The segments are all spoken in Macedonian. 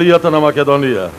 Алијата на Македонија.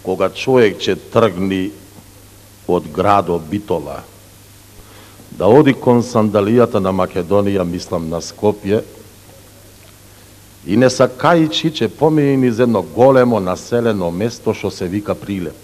Кога човек ќе тргни од градо Битола, да оди кон сандалијата на Македонија, мислам на Скопје, и не са ќе че помини низ едно големо населено место што се вика Прилеп.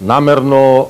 Намерно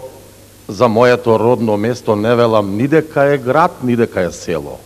за моето родно место не велам ни дека е град, ни дека е село.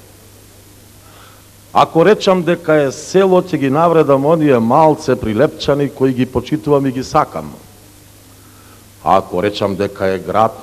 Ако речам дека е село, ќе ги навредам оние малце прилепчани кои ги почитувам и ги сакам. А ако речам дека е град,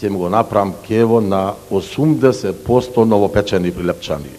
ќе му го направам кево на 80% новопечени прилепчани.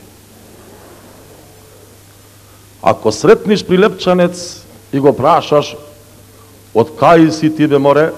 Ако сретниш прилепчанец и го прашаш од кај си ти бе море,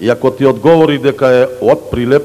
и ако ти одговори дека е од Прилеп,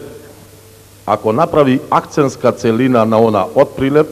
ако направи акценска целина на она од Прилеп,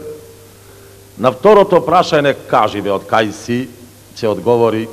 на второто прашање кажи ве од кај си, ќе одговори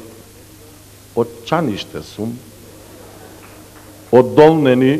од Чаниште сум, од Долнени,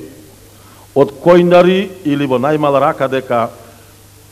од Којнари или во најмала рака дека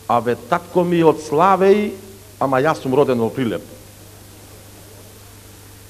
а ве татко ми од Славеј ама јас сум роден во Прилеп.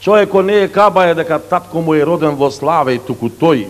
Човеко не е кабај дека татко му е роден во Славе и туку тој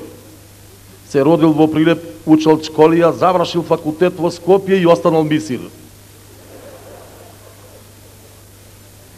се родил во Прилеп, учел школија, завршил факултет во Скопје и останал мисир.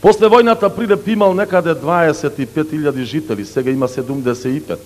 После војната Прилеп имал некаде 25.000 жители, сега има 75.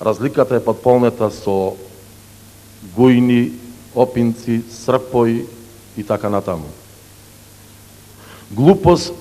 Разликата е подполнета со гујни, опинци, српои и така натаму. Глупост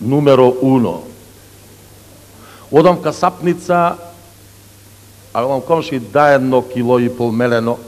нумеро uno. Одам ка сапница, а одам комши да едно кило и пол мелено.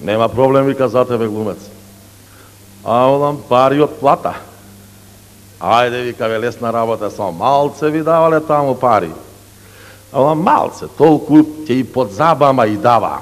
Нема проблем, вика за тебе глумец. А одам пари од плата. Ајде, вика, ве лесна работа, само малце ви давале таму пари. А одам малце, толку ќе и под забама и дава.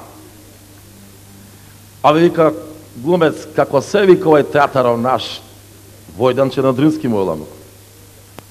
А вика, глумец, како се вика овој театаров наш, Војдан че на Дрински мој.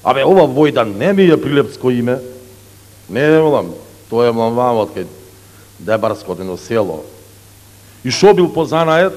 Абе, ова Војдан не ми е прилепско име. Не е. Тоа е млам од кај Дебарско едно село. И шо бил позанает?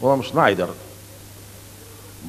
Волам Шнајдер.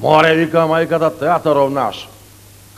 Море, вика мајката, театаров наш.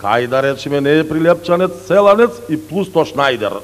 Кај да речеме не е прилепчанец, селанец и плюс то Шнајдер.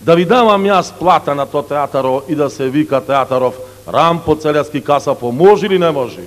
Да ви давам јас плата на то театаро и да се вика театаров Рампо Целески каса, може или не може?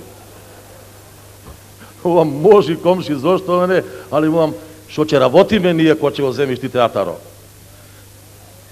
Ова може комши, зошто да не, али мулам, што ќе работиме ние кој ќе го земиш ти театаро?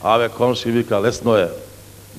Аве, комши вика, лесно е.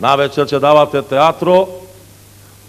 Навечер ќе давате театро,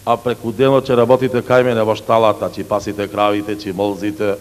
а преку денот ќе работите кај мене во шталата, ќе пасите кравите, ќе молзите.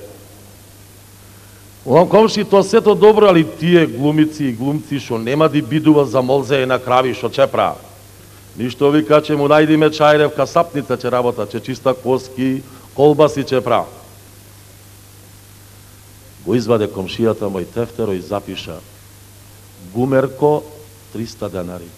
Улам комши, тоа сето добро, али тие глумици и глумци што нема да бидува за молзење на крави што чепра. Ништо вика че му најдиме чајрев касапница ќе работа, че чиста коски, колбаси чепра. Го изваде комшијата мој тефтеро и запиша Гумерко 300 денари.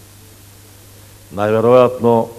Најверојатно,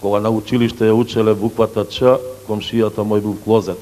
кога на училиште ја учеле буквата Ч, комшијата мој бил клозет.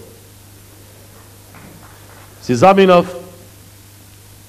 Си заминав,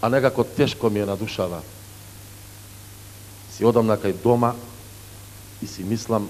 а некако тешко ми е на душава. Си одам на кај дома и си мислам,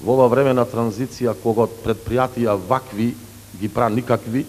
во ова време на транзиција, кога предпријатија вакви ги пра никакви,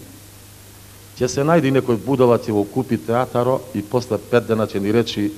ќе се најди некој будала ќе го купи театаро и после пет дена ќе ни речи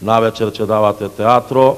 навечер ќе давате театро,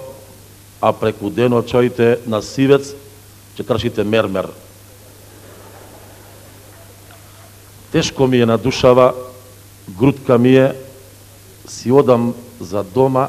а преку дено чоите на Сивец ќе тршите мермер. Тешко ми е на душава, грудка ми е, си одам за дома,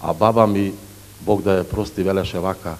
а баба ми, Бог да ја прости, велеше вака,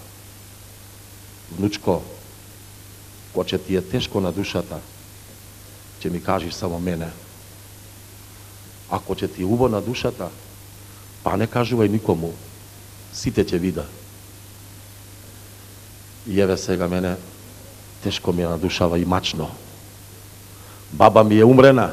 внучко, која ќе ти е тешко на душата, ќе ми кажеш само мене. Ако ќе ти е убо на душата, па не кажувај никому, сите ќе вида. И еве сега мене, тешко ми е на душава и мачно. Баба ми е умрена,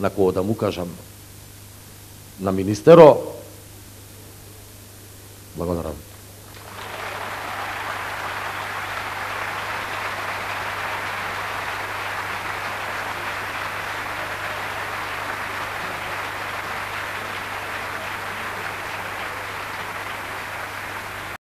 на кого да му кажам, на министеро.